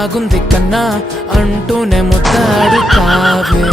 బాగుంది కన్నా అంటూనే ముద్దాడుతావే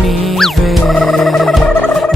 నీవే.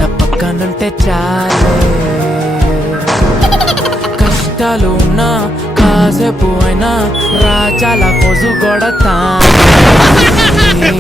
నా పక్కనుంటే చాలే. కష్టాలు ఉన్నా కాసేపు అయినా రాజాల పొజు కొడతా నా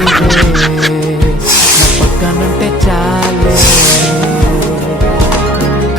పక్కనుంటే చాలే.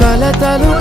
కలతలు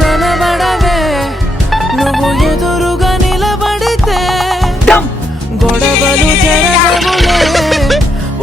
గొడవలు జరగవులే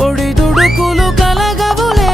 ఒడి దుడుకులు కలగవులే.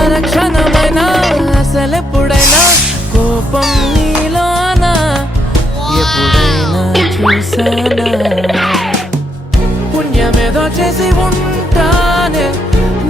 అరక్షణమైన అసలెప్పుడైనా కోపం నీలోన? ఎప్పుడైనా చూసానా పుణ్యమేదో చేసి ఉంటానే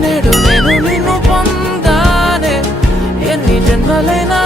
నేడు నేను నిన్ను పొందానే ఎన్ని జన్మలైనా